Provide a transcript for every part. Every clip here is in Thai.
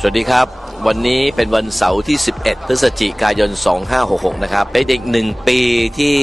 สวัสดีครับ วันนี้เป็นวันเสาร์ที่ 11 พฤศจิกายน 2566 นะครับ เป็นอีกหนึ่งปีที่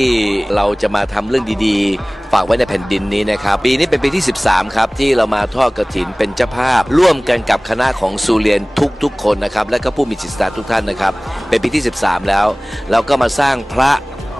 เราจะมาทำเรื่องดีๆ ฝากไว้ในแผ่นดินนี้นะครับ ปีนี้เป็นปีที่ 13 ครับ ที่เรามาทอดกระถินเป็นเจ้าภาพ ร่วมกันกับคณะของซูเรียนทุกๆ คนนะครับ และก็ผู้มีจิตศรัทธาทุกท่านนะครับ เป็นปีที่ 13 แล้ว เราก็มาสร้างพระ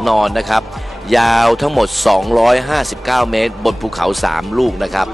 นอนนะครับ ยาวทั้งหมด 259 เมตร บนภูเขา 3 ลูกนะครับ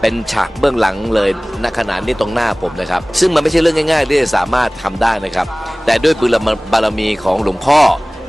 เป็นฉากเบื้องหลังเลยณขณะนี้ตรงหน้าผมนะครับ ซึ่งมันไม่ใช่เรื่องง่ายๆที่จะสามารถทำได้นะครับ แต่ด้วยบุญบารมีของหลวงพ่อ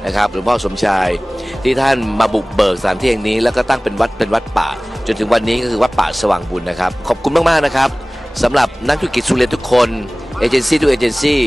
นะครับหลวงพ่อสมชาย ที่ท่านมาบุกเบิกสถานที่แห่งนี้ แล้วก็ตั้งเป็นวัดเป็นวัดป่า จนถึงวันนี้ก็คือวัดป่าสว่างบุญนะครับ ขอบคุณมากๆนะครับสำหรับนักธุรกิจสุเรนทุกคนเอเจนซี่ทุกเอเจนซี่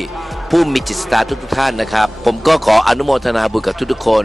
ผู้มีจิตศรัทธาทุกๆท่านนะครับ ผมก็ขออนุโมทนาบุญกับทุกๆคน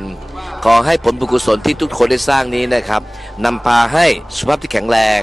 ขอให้ผลบุญกุศลที่ทุกคนได้สร้างนี้นะครับนำพาให้สุขภาพที่แข็งแรง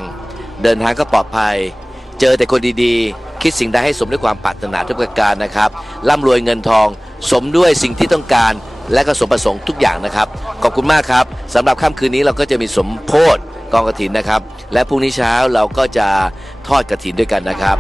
เดินทางก็ปลอดภัย เจอแต่คนดีๆ คิดสิ่งใดให้สมด้วยความปรารถนาทุกประการนะครับร่ำรวยเงินทอง สมด้วยสิ่งที่ต้องการ และก็สมประสงค์ทุกอย่างนะครับ ขอบคุณมากครับสำหรับค่ำคืนนี้เราก็จะมีสมโพธกองกระถินนะครับ และพรุ่งนี้เช้าเราก็จะทอดกระถินด้วยกันนะครับ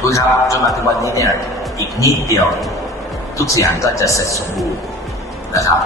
คุณครับจนมาถึงวันนี้เนี่ย อีกนิดเดียว ทุกอย่างก็จะเสร็จสมบูรณ์นะครับ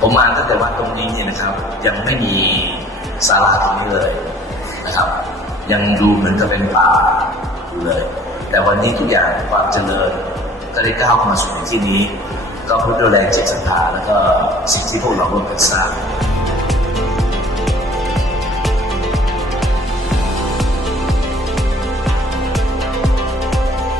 ผมมาตั้งแต่วันตรงนี้เนี่ยนะครับ ยังไม่มีศาลาตรงนี้เลยนะครับ ยังดูเหมือนกับเป็นป่าอยู่เลย แต่วันนี้ทุกอย่างความเจริญก็ได้ก้าวมาสู่ที่นี้ ก็เพื่อดูแลจิตศรัทธาแล้วก็สิ่งที่พวกเราร่วมกันสร้าง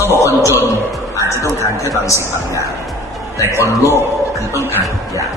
เขาบอกคนจนอาจจะต้องการแค่บางสิ่งบางอย่าง แต่คนโลภคือต้องการทุกอย่าง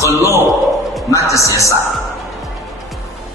คนโลภมักจะเสียสัตว์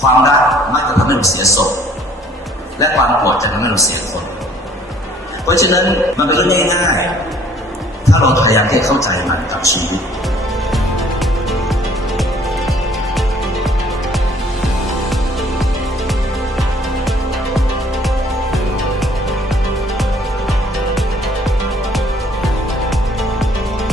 ความรักมักจะทำให้เราเสียศพและความโกรธจะทำให้เราเสียคน เพราะฉะนั้นมันเป็นเรื่องง่ายๆ ถ้าเราพยายามที่จะเข้าใจมันกับชีวิต